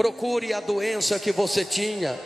procure a doença que você tinha.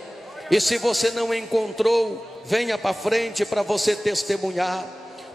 E se você não encontrou, venha para frente para você testemunhar.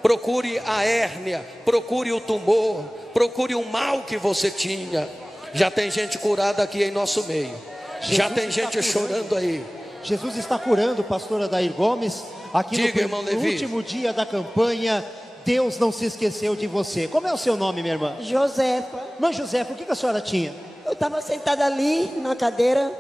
Procure a hérnia, procure o tumor, procure o mal que você tinha. Já tem gente curada aqui em nosso meio. Jesus Já tem gente curando. chorando aí. Jesus está curando, pastor Adair Gomes, aqui Diga, no, último dia da campanha. Deus não se esqueceu de você. Como é o seu nome, minha irmã? Josefa, Mãe Josefa, o que a senhora tinha? Eu estava sentada ali na cadeira,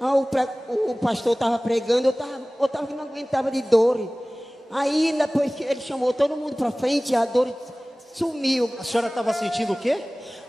ah, o, pre- o pastor estava pregando, eu estava eu tava que não aguentava de dor. Aí depois que ele chamou todo mundo para frente, a dor sumiu. A senhora estava sentindo o quê?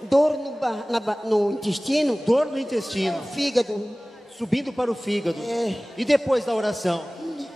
Dor no, na no intestino, Dor no intestino, fígado. subindo para o fígado. É. E depois da oração?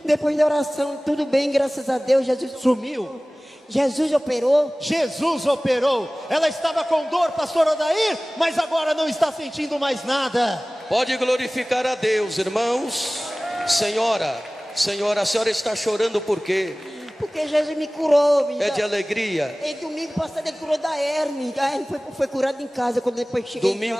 Depois da oração, tudo bem, graças a Deus, Jesus, Sumiu? Jesus operou. Jesus operou. Ela estava com dor, pastor Odair, mas agora não está sentindo mais nada. Pode glorificar a Deus, irmãos. Senhora, senhora, a senhora está chorando por quê? Porque Jesus me curou. É de alegria. E domingo passado ele curou da hernia. A hernia foi, foi curada em casa quando depois cheguei em Domingo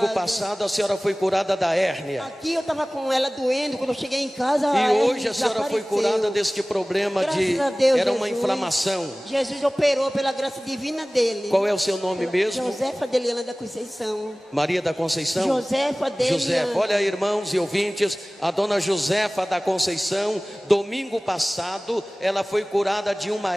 casa. passado a senhora foi curada da hérnia. Aqui eu estava com ela doendo, quando eu cheguei em casa. E hernia hoje a senhora foi curada deste problema de Graças a Deus, era uma Jesus. inflamação. Jesus operou pela graça divina dele. Qual é o seu nome mesmo? Josefa Deliana da Conceição. Maria da Conceição? Josefa Deliana. Josefa, olha irmãos e ouvintes, a dona Josefa da Conceição, domingo passado, ela foi curada de uma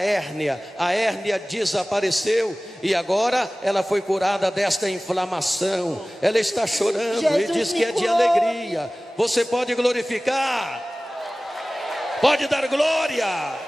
hérnia. A hérnia desapareceu e agora ela foi curada desta inflamação. Ela está chorando e Jesus diz me que é de alegria. Você pode glorificar? Pode dar glória.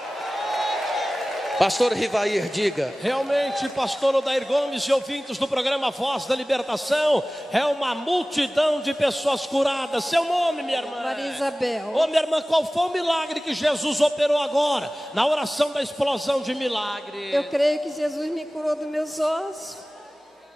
Pastor Rivair, diga. Realmente, pastor Odair Gomes e ouvintes do programa Voz da Libertação, é uma multidão de pessoas curadas. Seu nome, minha irmã? Maria Isabel. Ô, minha irmã, qual foi o milagre que Jesus operou agora, na oração da explosão de milagre? Eu creio que Jesus me curou dos meus ossos.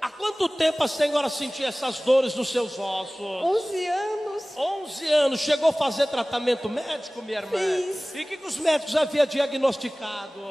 Há quanto tempo a senhora sentia essas dores nos seus ossos? 11 anos. 11 anos, chegou a fazer tratamento médico, minha irmã? Fiz. E o que, que os médicos haviam diagnosticado?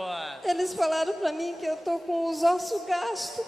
Eles falaram para mim que eu tô com os ossos gastos.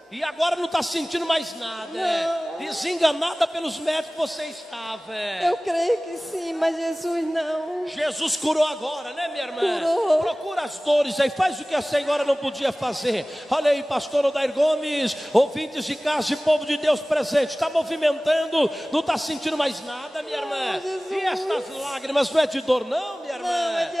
E agora não está sentindo mais nada. é? Não. Desenganada pelos médicos você estava. é? Eu creio que sim, mas Jesus não. Jesus curou agora, né, minha irmã? Curou. Procura as dores aí, faz o que a senhora não podia fazer. Olha aí, pastor Odair Gomes, ouvintes de casa e povo de Deus presente, está movimentando, não está sentindo mais nada, minha irmã. Não. E estas lágrimas não é de dor, não, minha irmã? Não, é de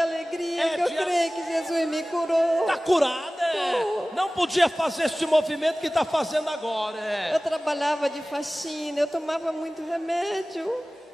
alegria É que eu de- creio que Jesus me curou. Está curada, é? Não podia fazer este movimento que está fazendo agora, é? Eu trabalhava de faxina, eu tomava muito remédio.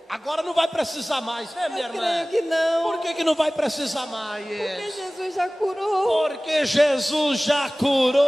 Agora não vai precisar mais, né, minha Eu irmã? creio que não. Por que, que não vai precisar mais? Porque Jesus já curou. Porque Jesus já curou.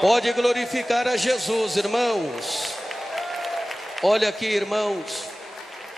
Pode glorificar a Jesus, irmãos. Olha aqui, irmãos.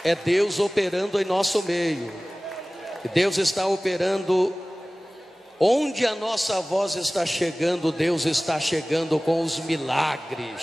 É Deus operando em nosso meio. Deus está operando onde a nossa voz está chegando, Deus está chegando com os milagres.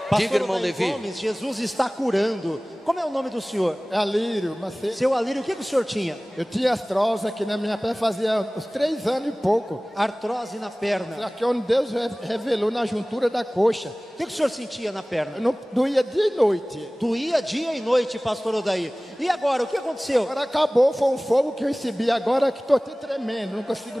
Pastor Diga, irmão Levi. Gomes, Jesus está curando. Como é o nome do senhor? Alírio, mas se- Seu Alírio, o que, que o senhor tinha? eu tinha artrose aqui na minha perna fazia uns três anos e pouco. Artrose na perna. Aqui onde Deus re- revelou na juntura da coxa. O que, que o senhor sentia na perna? Eu não doía dia e noite. Doía dia e noite, pastor Odair. E agora, o que aconteceu? Agora acabou, foi um fogo que eu recebi agora que estou até tremendo. Não consigo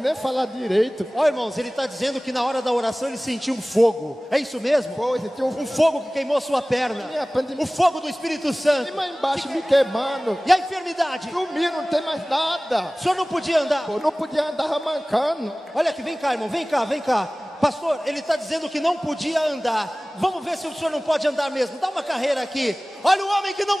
nem falar direito. Ó, irmãos, ele está dizendo que na hora da oração ele sentiu um fogo. É isso mesmo? Tinha um Um fogo que queimou sua perna. O fogo do Espírito E Santo. mais embaixo me queimando. E a enfermidade? Dormi, não tem mais nada. O senhor não podia andar. Pô, não podia andar mancando. Olha aqui, vem cá, irmão, vem cá, vem cá. Pastor, ele está dizendo que não podia andar. Vamos ver se o senhor não pode andar mesmo. Dá uma carreira aqui. Olha o homem que não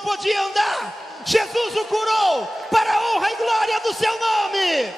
podia andar. Jesus o curou para a honra e glória do seu nome.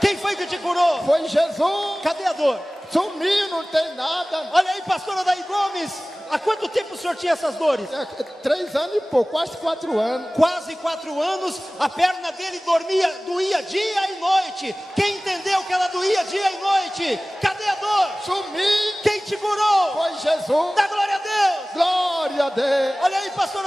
Quem foi que te curou? Foi Jesus. Cadê a dor? Sumiu, não tem nada. Olha aí, pastor Odair Gomes. Há quanto tempo o senhor tinha essas dores? É, Três anos e pouco, quase quatro anos. Quase quatro anos, a perna dele dormia, doía dia e noite. Quem entendeu que ela doía dia e noite? Cadê a dor? Sumi, Quem te curou? foi Jesus. Dá glória a Deus! Glória a Deus. Olha aí, pastor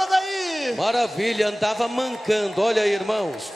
Adair! Maravilha, andava mancando. Olha aí, irmãos.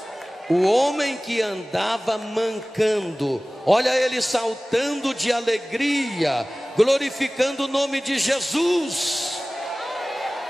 O homem que andava mancando. Olha ele saltando de alegria, glorificando o nome de Jesus.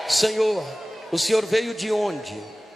Senhor, o senhor veio de onde?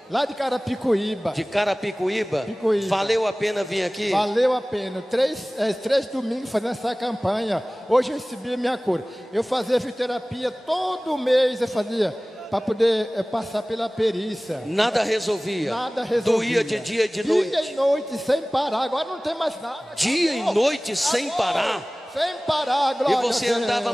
Lá de Carapicuíba. De Carapicuíba? Picuíba. Valeu a pena vir aqui? Valeu a pena. Três, é, três domingos fazendo essa campanha. Hoje eu recebi a minha cura. Eu fazia fisioterapia todo mês, eu fazia, para poder é, passar pela perícia. Nada resolvia. Nada resolvia. Doía de dia e de Dia noite. e noite, sem parar. Agora não tem mais nada. Dia e Acabou. noite sem Acabou. parar. Sem parar, E glória você a Deus. andava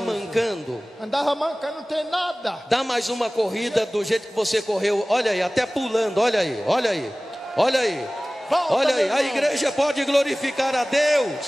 mancando. Andava mancando, não tem nada. Dá mais uma corrida do jeito que você correu. Olha aí, até pulando. Olha aí, olha aí. Olha aí. Volta, Olha aí. A igreja pode glorificar a Deus.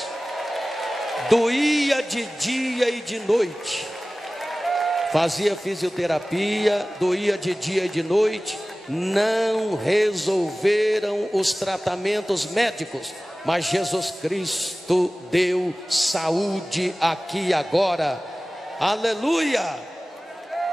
Doía de dia e de noite. Fazia fisioterapia, doía de dia e de noite. Não resolveram os tratamentos médicos, mas Jesus Cristo deu saúde aqui agora. Aleluia!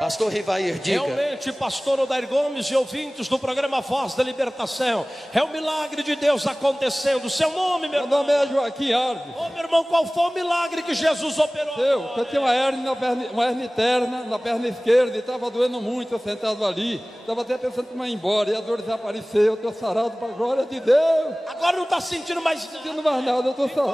Pastor Rivair, diga. Realmente, pastor Odair Gomes e ouvintes do programa Voz da Libertação, é o milagre de Deus acontecendo. Seu nome, meu Meu irmão. nome é Joaquim Alves. Ô, meu irmão, qual foi o milagre que Jesus operou? Eu, eu tinha uma hernia, na perna, uma hernia interna na perna esquerda e estava doendo muito, eu sentado ali. Estava até pensando em ir embora e a dor desapareceu. Eu estou sarado para a glória de Deus. Agora não está sentindo mais nada. sinto mais nada, eu estou sarado.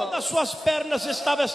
Quando as suas pernas estavam.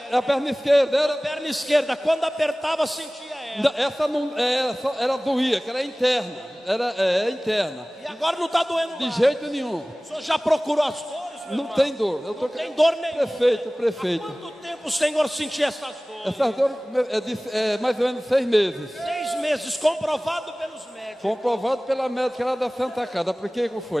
É a perna esquerda era. Perna esquerda, quando apertava, sentia Não, Essa não é, só, era doía, que era interna. Era é, interna. E agora não está doendo De mais. jeito nenhum. O senhor já procurou as dores? Não irmão? tem dor. Eu tô... tem dor nenhuma. Prefeito, prefeito. Quanto tempo o senhor sentia essas dores? Essas dores é, de, é mais ou menos seis meses. Seis meses, comprovado pelos médicos. Comprovado pela médica lá da Santa Casa. Porque eu fui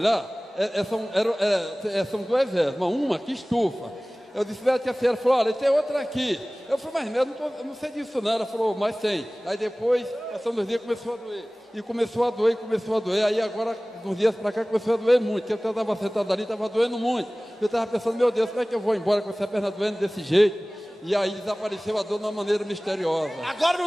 lá, é, é, são, era, é, é, são duas ervas, uma que estufa. Eu disse, médica, a senhora falou, olha, tem outra aqui. Eu falei, mas eu não, tô- eu não sei disso não. Ela falou, mas tem. Aí depois, passando os dias, começou a doer. E começou a doer, começou a doer. Aí agora, uns dias para cá, começou a doer muito. Eu estava sentado ali, estava doendo muito. Eu estava pensando, meu Deus, como é que eu vou embora com essa perna doendo desse jeito? E aí desapareceu a dor de uma maneira misteriosa. Agora não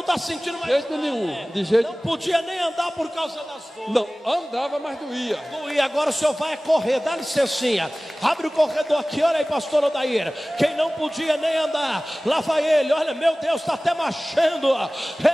está sentindo mais De jeito nenhum, de jeito- Não podia nem andar por causa das dores. Não, andava, mas doía. E agora o senhor vai correr, dá licencinha. Abre o corredor aqui, olha aí, pastor Odair. Quem não podia nem andar, lá vai ele. Olha, meu Deus, está até marchando.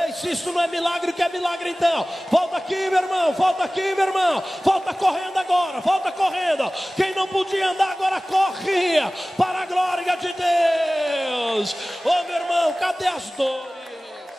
Ei, se isso não é milagre, que é milagre então? Volta aqui, meu irmão, volta aqui, meu irmão. Volta correndo agora, volta correndo. Quem não podia andar agora corria para a glória de Deus. Ô meu irmão, cadê as dores?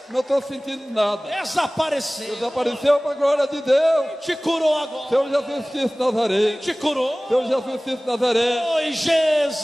Não estou sentindo nada. Desapareceu. Desapareceu para a glória de Deus. Te curou agora. Senhor Jesus Cristo Nazaré. Te curou. Senhor Jesus Cristo Nazaré. Oi, Jesus.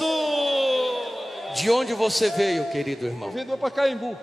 De onde você veio, querido irmão? Vindo para Caimbu.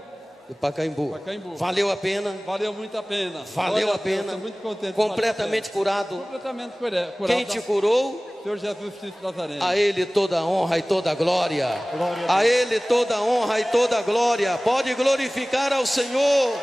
Do Pacaembu. Pacaembu. Valeu a pena? Valeu muito a pena. Valeu a pena? Estou muito contente. Completamente curado? Pena. Completamente cura- curado. Quem te curou? Senhor Jesus Cristo Nazaré. A Ele toda honra e toda glória. Glória a A Ele toda honra e toda glória. Pode glorificar ao Senhor.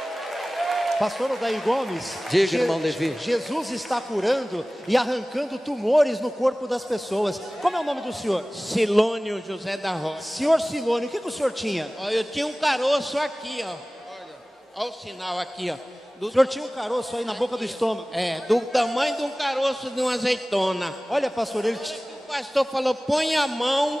Pastor Odair Gomes. Diga, irmão Levi. Jesus está curando e arrancando tumores no corpo das pessoas. Como é o nome do senhor? Silônio José da Roça. Senhor Silônio, o que, que o senhor tinha? Ó, eu tinha um caroço aqui, ó. Olha, olha o sinal aqui, ó. O Do, senhor tinha um caroço aí na boca do estômago. é, do tamanho de um caroço de uma azeitona. Olha, pastor, ele. O pastor falou, põe a mão,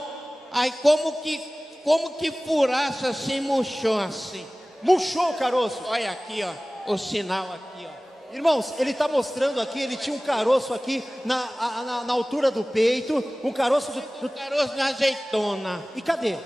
aí como que, como que furasse assim, murchou assim. Murchou o caroço. Olha aqui, ó, o sinal aqui, ó. Irmãos, ele está mostrando aqui, ele tinha um caroço aqui na, a- na, na altura do peito, um caroço do, Um do- caroço de azeitona. E cadê?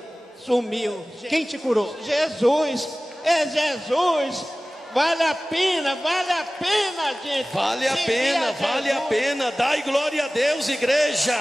Sumiu. Quem te curou? Jesus, é Jesus. Vale a pena, vale a pena, gente. Vale a pena, vale a pena. Dai glória a Deus, igreja.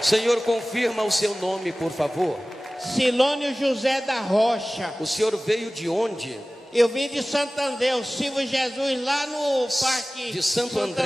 Senhor, confirma o seu nome, por favor. Silônio José da Rocha. O senhor veio de onde? Eu vim de Santo André, eu sirvo Jesus lá no Parque De Santo, André.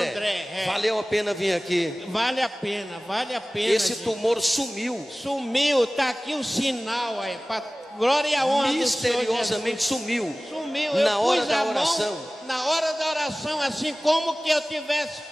é. Valeu a pena vir aqui. Vale a pena, vale a pena. Esse gente. tumor sumiu. Sumiu, tá aqui o sinal aí, pra glória e a honra Misteriosamente sumiu. Sumiu, Na hora da a mão, oração. na hora da oração, assim como que eu tivesse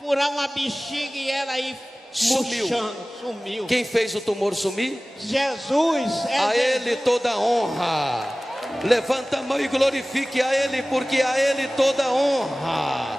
furar uma bexiga e ela aí Sumiu. murchando, sumiu. Quem fez o tumor sumir? Jesus é A Jesus. Ele toda honra. Levanta a mão e glorifique a Ele, porque a Ele toda honra.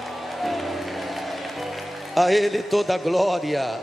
A Ele toda glória.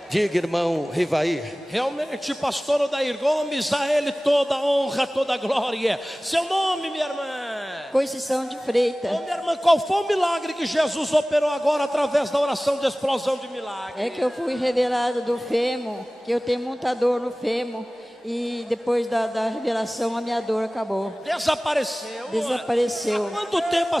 Diga, irmão Rivair. Realmente, pastor Odair Gomes, a ele toda a honra, toda a glória. Seu nome, minha irmã. Conceição de Freitas. Ô, minha irmã, qual foi o milagre que Jesus operou agora através da oração de explosão de milagre? É que eu fui revelada do fêmur, que eu tenho muita dor no fêmur. E depois da, da revelação, a minha dor acabou. Desapareceu. Desapareceu. Há quanto tempo a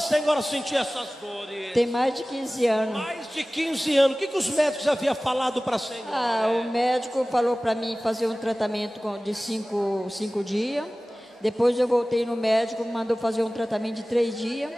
senhora sentia essas dores? Tem mais de 15 anos. Mais de 15 anos. O que, que os médicos haviam falado para a senhora? Ah, o médico falou para mim fazer um tratamento de cinco, cinco dias. Depois eu voltei no médico, mandou fazer um tratamento de três dias.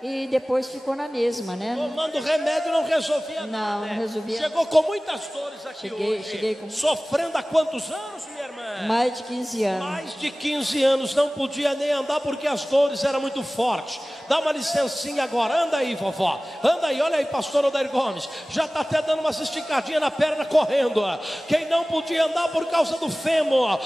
E depois ficou na mesma, né? Tomando remédio não resolvia Não, nada. né? não resolvia Chegou com muitas dores aqui Cheguei- hoje. cheguei com- Sofrendo há quantos anos, minha irmã? Mais de 15 anos. Mais de 15 anos, não podia nem andar porque as dores eram muito fortes. Dá uma licencinha agora, anda aí, vovó. Anda aí, olha aí, pastor Odair Gomes. Já está até dando umas esticadinhas na perna correndo. Quem não podia andar por causa do fêmur,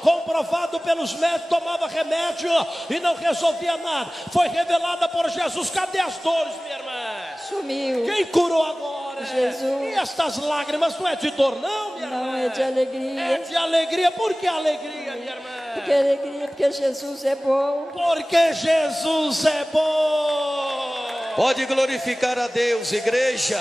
comprovado pelos médicos, tomava remédio e não resolvia nada. Foi revelada por Jesus. Cadê as dores, minha irmã? Sumiu. Quem curou agora? Jesus. E estas lágrimas não é de dor, não, minha irmã? Não, é de alegria. É de alegria. Por que alegria, minha irmã? Porque alegria, porque Jesus é bom. Porque Jesus é bom. Pode glorificar a Deus, igreja.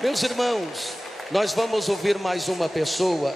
Meus irmãos, nós vamos ouvir mais uma pessoa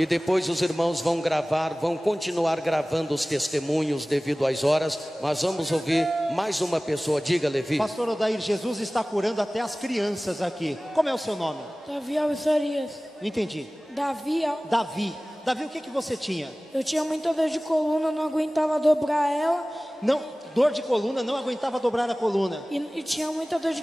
e depois os irmãos vão gravar, vão continuar gravando os testemunhos devido às horas, mas vamos ouvir mais uma pessoa. Diga, Levi. Pastor Odair, Jesus está curando até as crianças aqui. Como é o seu nome? Davi Alvissarias. Não entendi. Davi, Al- Davi. Davi, o que, que você tinha? eu tinha muita dor de coluna, não aguentava dobrar ela. Não, dor de coluna, não aguentava dobrar a coluna. E, e tinha muita dor de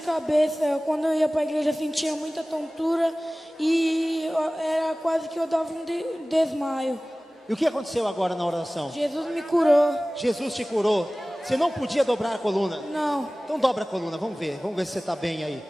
cabeça. Quando eu ia para a igreja, sentia muita tontura. E era quase que eu dava um de- desmaio. E o que aconteceu agora na oração? Jesus me curou. Jesus te curou. Você não podia dobrar a coluna. Não. Então dobra a coluna, vamos ver. Vamos ver se você está bem aí.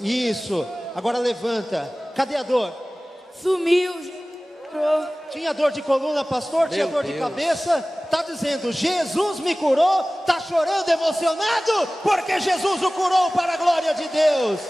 Isso. Agora levanta. Cadê a dor? Sumiu. Tinha dor de coluna, pastor? Tinha Meu dor de Deus. cabeça? Tá dizendo, Jesus me curou? Tá chorando emocionado? Porque Jesus o curou para a glória de Deus.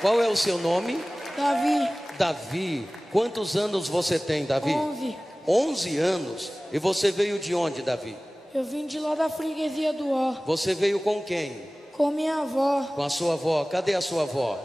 Qual é o seu nome? Davi, Davi. Quantos anos você tem, Davi? 11. 11 anos. E você veio de onde, Davi? Eu vim de lá da freguesia do Ó. Você veio com quem? Com minha avó, Com a sua avó. Cadê a sua avó?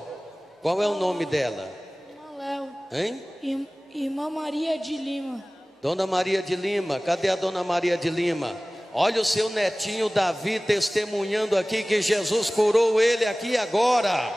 Qual é o nome dela? Irmã Léo. Hein? Ir- Irmã Maria de Lima. Dona Maria de Lima, cadê a Dona Maria de Lima? Olha o seu netinho Davi testemunhando aqui que Jesus curou ele aqui agora.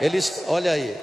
Eles, olha aí,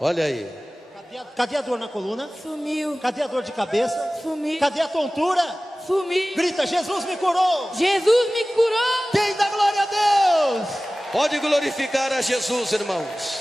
olha aí. Cadê a, cadê a dor na coluna? Sumiu. Cadê a dor de cabeça? Sumiu. Cadê a tontura? Sumiu. Grita, Jesus me curou. Jesus me curou. Quem dá glória a Deus? Pode glorificar a Jesus, irmãos.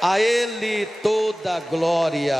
A Ele toda glória,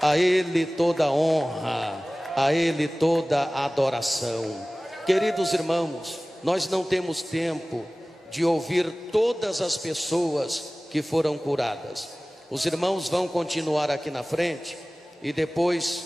a Ele toda honra, a Ele toda adoração. Queridos irmãos, nós não temos tempo de ouvir todas as pessoas que foram curadas. Os irmãos vão continuar aqui na frente e depois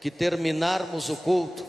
que terminarmos o culto,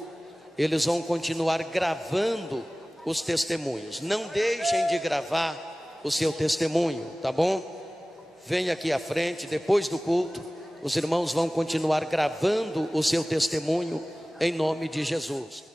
eles vão continuar gravando os testemunhos. Não deixem de gravar o seu testemunho, tá bom? Venha aqui à frente, depois do culto, os irmãos vão continuar gravando o seu testemunho em nome de Jesus.